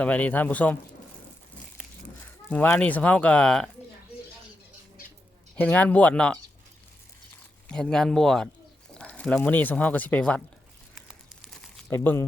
สวัสดีท่านผู้ชมเมื่อวานนี้สภาพก็เห็นงานบวชเนาะเห็นงานบวชแล้วมื้อนี้สภาพก็สิไปวัด ไปเบิ่ง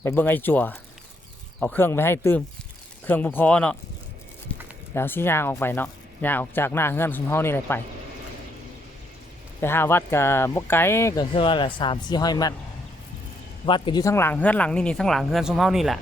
ไปเบิ่งไอ้จั่วเอาเครื่องไปให้ตื้มเครื่องบ่พอเนาะแล้วสิย่างออกไปเนาะย่างออกจากหน้าเฮือนสมเฮานี่เลยไป ไปหาวัดกับ่ไกลก็คือว่าละ3-400เมตรวัดก็อยู่ทั้งหลังเฮือนหลังนี่นี่ทั้งหลังเฮือนสมเฮานี่แหละ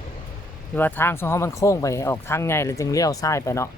ที่ว่าทางสมเฮามันโค้งไปออกทางใหญ่แล้วจึงเลี้ยวซ้ายไปเนาะ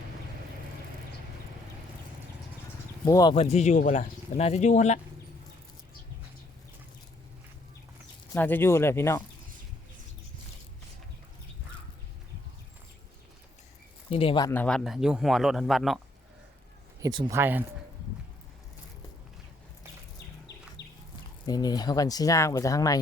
บ่ว่าเพิ่นสิอยู่บ่ล่ะน่าจะอยู่หันละน่าจะอยู่เลยพี่น้องนี่เด้วัดนะวัดนะอยู่หัวรถหันวัดเนาะเห็นสุมไพหันนี่นี่เขากันสิย่างไปจากข้างใน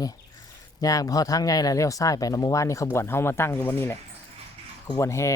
ยากพอทางใหญ่แล้วเลี้ยวซ้ายไปเนาะเมื่อวานนี้ขบวนเฮามาตั้งอยู่บนนี้แหละ ขบวนแห่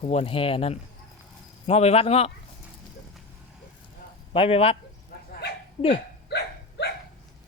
ขบวนแห่นั้นเงาะไปวัดเงาะไปไปวัดดื้อ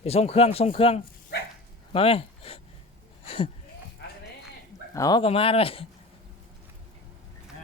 ไปส่งเครื่องส่งเครื่องมาไหมเอาก็มาด้วย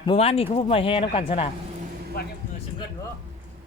เมื่อวานนี้เขาพูดมาแห่น้ำกันสนะวันนี้คือซึ่งเงินเหรอ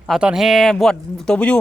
เอาตอนแห่บวชตัวบุยู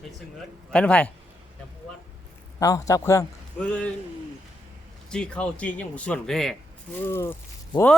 เป็นซึ่งเงินไปน้ำไผ่แต่ปวด เอาจับเครื่องมือจีเข้าจียังบ่ส่วนแรกเออโว้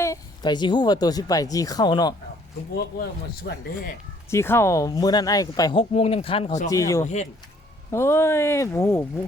ยไปจีฮู้ว่าตัวสิไปจีเข้าเนาะทุกพวกว่ามันส่วนแรกจีเข้ามื้อนั้นไอ้ก็ไปหกโมงยังทันเขาจีอยู่เห็นเอ้ยบูบู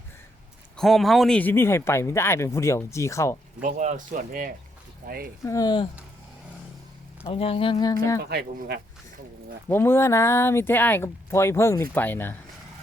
หอมเฮานี่สิมีไผไปมีแต่อ้ายเป็นผู้เดียวจีเข้าบอกว่าส่วนแรกไปเออเอาย่างย่างย่างฉันย่างก็ให้ผมอะเขาผมอะบ่เมื่อนะมีแต่อ้ายกับพลอยเพิ่งนี่ไปนะ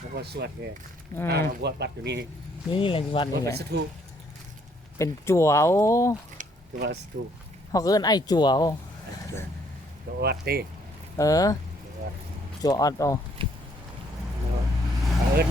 บอกว่าส่วนแรก อืตามมบวชบัตรอยู่นี่นี่นี่แหละวัดบวนี่ชแหเป็ละนสตูเป็นจั่วเอาคือว่าสตูเฮาก็เอิ้นไอ้จั่วเอาก็วัดดิเออจั่วออดเอาเอิญ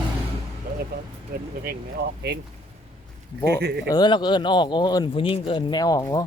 เอิญเอิญเพ่งไม่ออกเพ่งบ่ เออเราก็เอิ้นออกโอ้เอิ้นผู้หญิงก็เอิ้นไม่ออกโอ้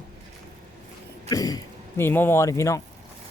นี่มอมอนี่พี่น้อง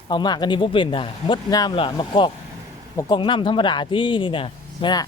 เอามากกันนี่บ่เป็นน่ะมดน้ำล่ะมากอกมากอกน้ำธรรมดาที่นี่น่ะแม่นน่ะ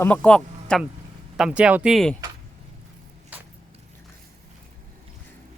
เอามากอกจำตำแจวที่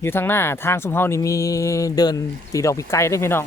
อยู่ทางหน้าทางสุมเฮานี่มีเดินตีดอกปีไก่ได้อพี่น้อง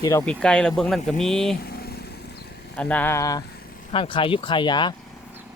ตีดอกปีไก่แล้วเบื้องนั้นก็มีอันนาห้านขายยุคขายยา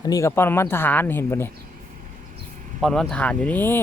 อันนี้ก็ป้อนน้ำมันทหารเห็นบ่เนี่ยป้อนน้ำมันทหารอยู่นี่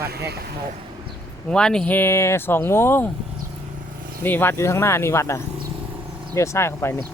วัดแค่จากโมกเมื่อวานนี่เฮสองโมงนี่วัดอยู่ข้างหน้านี่วัดอะเลี้ยวซ้ายเข้าไปนี่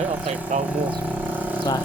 เคยออกไปเกามกวัด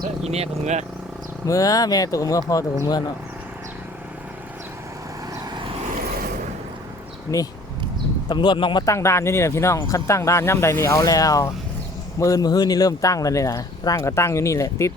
เอออีเนี่ยก็เมื่อเมื่อแม่ตัวกับเมื่อพ่อตัวกับเมื่อเนาะนี่ตำรวจมักมาตั้งด่านอยู่นี่แหละพี่น้องขั้นตั้งด่านย่ำใดนี่เอาแล้วมือมือฮื้อนี่เริ่มตั้งแล้วเลยนะตั้งก็ตั้งอยู่นี่แหละติด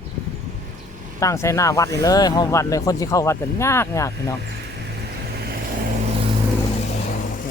ตั้งใส่หน้าวัดนี่เลยห้องวัดเลยคนที่เข้าวัดกันยากยากพี่น้อง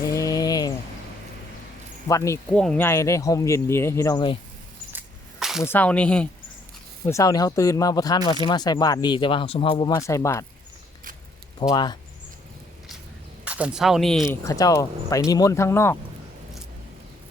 นี่ วัดนี่กว้างใหญ่เลยห่มเย็นดีเลยพี่น้องเลยมือเศร้านี่มื้อเช้านี่เขาตื่นมาประทานว่าสิมาใส่บาตรดีแต่ว่าสมเฮาบ่มาใส่บาตรเพราะว่าตอนเช้านี่เขาเจ้าไปนิมนต์ทางนอก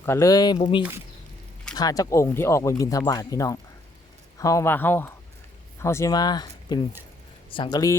ก็เลยบ่มีพระจักองค์ที่ออกไปบิณฑบาตพี่น้องเฮาว่าเฮาเฮาสิมาเป็นสังกะรี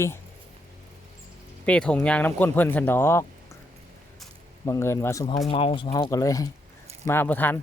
เป้ถงยางน้ำก้นเพิ่นซั่นดอกบังเอิญว่าสมเฮาเมาสมเฮาก็เลย มาบ่ทัน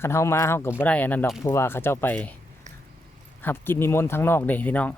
คันเฮามาเฮาก็บ่ได้อันนั้นดอกเพราะว่าเขาเจ้าไปหับกินนิมนต์ทางนอกเด้พี่น้อง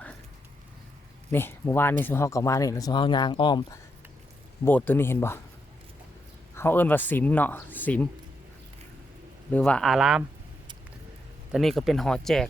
นี่เมื่อวานนี่สุเฮากลับมานี่แล้วสุเฮายางอ้อม โบสถ์ตัวนี้เห็นบ่เฮาเอิ้นว่าสิมเนาะสิม หรือว่าอารามตัวนี้ก็เป็นหอแจก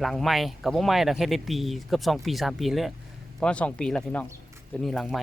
หลังใหม่กับบ่ใหม่ดอกเฮ็ดได้ปีเกือบสองปีสามปีเลยประมาณสองปีแล้วพี่น้องตัวนี้หลังใหม่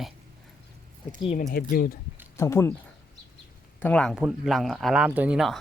ตะกี้มันเฮ็ดอยู่ทางพุ่น ทางหลังพุ่นหลังอารามตัวนี้เนาะ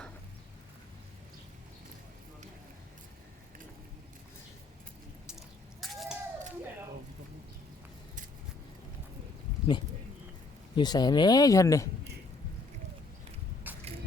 อยู่ใส่เนี้ยยันเลย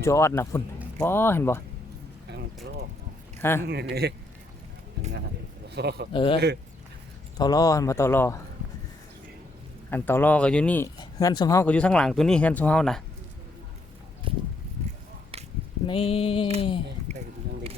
จอดนะพุ่นบ่เห็นบ่ทางโลกฮะนี่นะเออตอรอเห็นบ่ตอรออันตอรอก็อยู่นี่เฮือนสมเฮาก็อยู่ทางหลังตัวนี้เฮือนสมเฮาน่ะ นี่ไปดู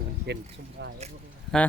มันเป็นชุ่มผ้าแล้วฮะ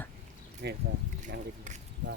เนี่ยก็นั่งเล่นบ้า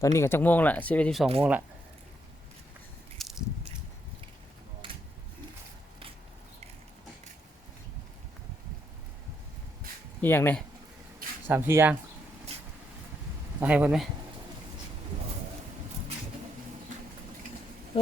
ตอนนี้ก็จักโมงละสิบเอ็ดสิบสองโมงละนี่อย่างเนี่ยสามสี่อย่างเอาให้พิ่นไหม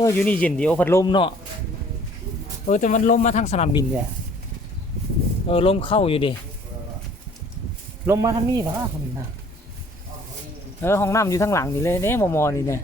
ออยู่นี่เย็นเดียวพัดลมเนาะเออแต่มันลมมาทางสนามบินเนี่ยเออลมเข้าอยู่ดิลมมาทางนี้เหรอคนน่ะเออห้องน้ำอยู่ทางหลังนี่เลยเนี่ยมอมอนี่เนี่ย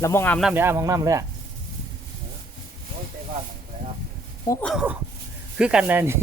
แล้วมองอาบน้ำเดี๋ยวอาบห้องน้ำเลยอะโอ้คือกันนะนี่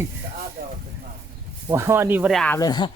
ว้าวอันนี้ไม่ได้อาบเลยนะ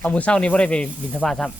เอามือเศร้านี่ไม่ได้ไปบินทบาทครับ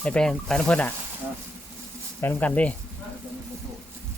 ไปไปไปน้ำเพิ่นอะอ่าไปน้ำกันดิ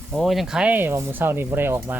โอ้ยยังไงว่ามือเศร้านี่ไม่ได้ออกมา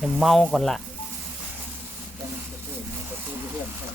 ยังเมาก่อนละต้องไปสูดมันไปสูดเรื่องครับ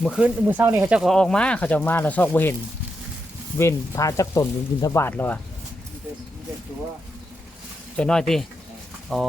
เมื่อคืนมื้อเช้านี่เขาเจ้าก็ออกมาเขาเจ้ามาแล้วซอกบ่เห็น เว้นพาจักตนบินทบาทแล้วอะมันเป็นมันเป็นตัวเจ้าน้อยติอ๋อ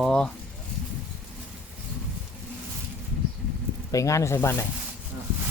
ไปงานในใส่บ้านไหน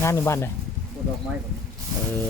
งานในบ้านไหนพวกดอกไม้ผมเออ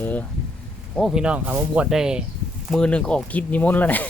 โอ้พี่น้องครับว่าบวชได้มือหนึ่งก็ออกกิจนิมนต์แล้วเนี่ย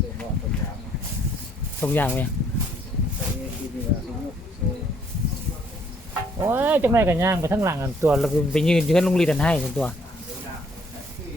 เลยบอกต้นยางมอย่างไปทีเดียวเขาโอ้ยจังไรกันย่างไปทั้งหลังกันตัวแล้วก็ไปยืนยืนลงรีดันให้กันตัว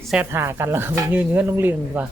แซดหากันแล้วไปยืนยืนลงรีดันว่า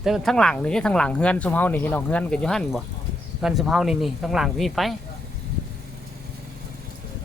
แต่ทั้งหลังนี่ทั้งหลังเฮือนสมเฮานี่พี่น้องเฮือนกับยูฮันบ่เฮือนสมเฮานี่นี่ทั้งหลังนี่ไป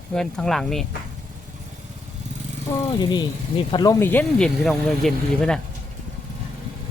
เฮือนทั้งหลังนี่ โอ้อยู่นี่นี่พัดลมนี่เย็นเย็นพี่น้องเย็นดีไปนะ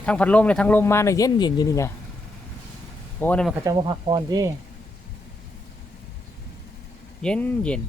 ทั้งพัดลมเนี่ยทั้งลมมาเนี่ยเย็นเย็นอยู่นี่นะโอ้นี่มันขจะมาพักผ่อนที่เย็นเย็น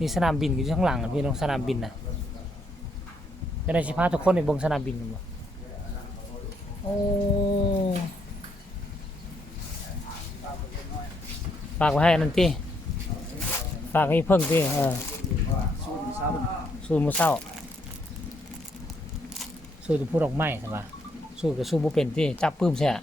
นี่สนามบินอยู่ข้างหลังพี่น้องสนามบินนะจะได้สิพาทุกคนไปเบิ่งสนามบินกันบ่โอ้ฝากไว้ให้อันนั่นตีฝากให้เพิ่งตีเออ สูดซ้ำสู้มือเศร้า สู้จะพูดออกไม่ใช่ปะสู้กับสู้บุเป็นที่จับปื้มใช่อะ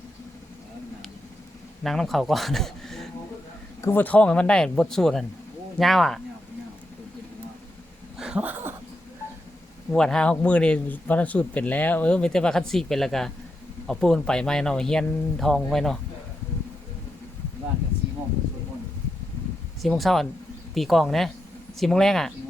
นางน้ำเขาก่อน คือว่าท้องให้มันได้บทสู้นั่นยาวอะยาวๆตัวเป็นหัวบวชหาหกมือนี่วันนั้นสูตรเป็นแล้ว เออไม่แต่ว่าคัดซีกเป็นแล้วก็เอาปูนไปไม่เนาะเฮียนทองไว้เนาะบ้านกับซีโมงสูดมนสี่โมงเช้าอะตีกลองนะสี่โมงแรกอะซีโม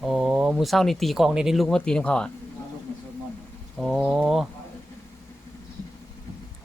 โอ้มือเศร้านี่ตีกองนี่ได้ลูกมาตีน้ำเขาอะเอาลูกมาสูดมนโอ้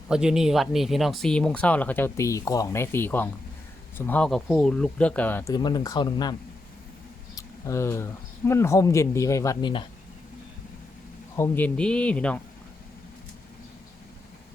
พออยู่นี่วัดนี่พี่น้องสี่โมงเช้าแล้วเขาเจ้าตีกองได้ตีกอง สมเฮากับผู้ลุกเลือกกับตื่นมาหนึ่งเข้าหนึ่งน้ำเออ มันโฮมเย็นดีไปวัดนี่นะโฮมเย็นดีพี่น้อง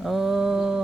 เออ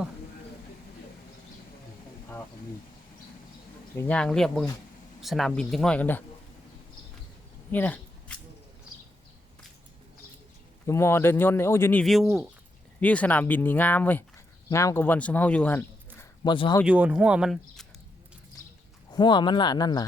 ผ้าเขามีเดี๋ยวย่างเรียบมึงสนามบินจังน้อยกันเด้อ นี่นะอยู่มอเดินยนต์นี่โอ้อยู่นี่วิววิวสนามบินนี่งามเว้ยงามกว่าบอนสมเฮาอยู่หันบอนสมเฮาอยู่หัวมัน หัวมันละนั่นน่ะ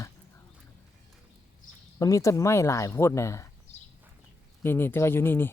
มันมีต้นไม้หลายโพดน่ะนี่นี่แต่ว่าอยู่นี่นี่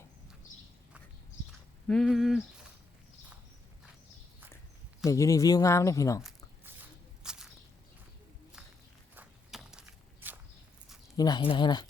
อืมนี่อยู่นี่วิวงามเลยพี่น้องนี่นะนี่นะนี่นะ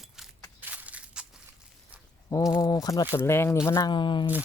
อ้คันว่าต้นแรงนี่มานั่งนี่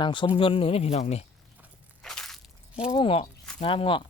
นั่งสมยนต์นี่นะพี่น้องนี่โอ้เงาะงามเงาะ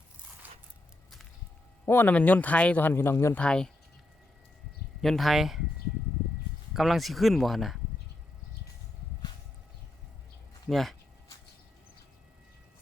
โอ้นั่นมันยนต์ไทยตัวหันพี่น้องยนต์ไทย ยนต์ไทยกำลังสิขึ้นบ่หั่นน่ะเนี่ย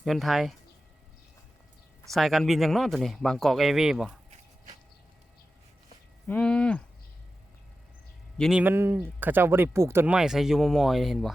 ยนต์ไทยสายการบินอย่างน้อตัวนี้บางกอกแอเวย์บ่อืม อยู่นี่มันเขาเจ้าบ่ได้ปลูกต้นไม้ใส่อยู่มอมอยเห็นบ่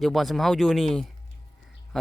อยู่บอนสำเฮาอยู่นี่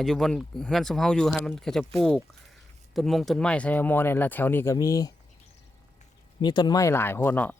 อยู่บนเฮือนสำเฮาอยู่ให้มันเขาจะปลูกต้นมงต้นไม้ใส่มอเนี่ยและแถวนี้ก็มีมีต้นไม้หลายโพดเนาะ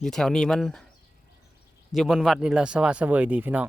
อยู่แถวนี้มัน อยู่บนวัดนี่ละสวัสดิ์เสวยดีพี่น้อง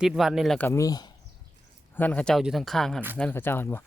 ติดวัดนี่แหละก็มีเฮือนเขาเจ้าอยู่ทางข้างหันเฮือนเขาเจ้าเห็นบ่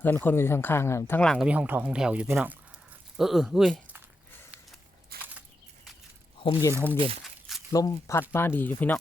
เฮือนคนอยู่ทางข้างหั่นทางหลังก็มีห้องถอห้องแถวอยู่พี่น้องเออเออเว้ย มเย็นห่มเย็นลมพัดมาดีอยู่พี่น้อง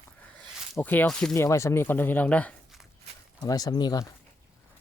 โอเคเอาคลิปนี้เอาไว้สำนีก่อนเด้อพี่น้องเด้อเอาไว้สำนีก่อน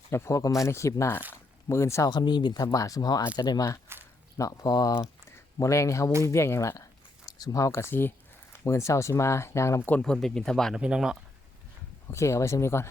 เดี๋ยวพบกันใหม่ในคลิปหน้ามื้ออื่นเช้าคันมีบินทบาทสมเฮาอาจจะได้มาเนาะพอมื้อแรงนี่เฮาบ่มีเวียกหยังละสมเฮาก็สิมื้ออื่นเช้าสิมายางลำก้นเพิ่นไปบินทบาทเนาะพี่น้องเนาะโอเคเอาไว้สำนีก่อน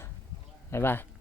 บ๊ายบาย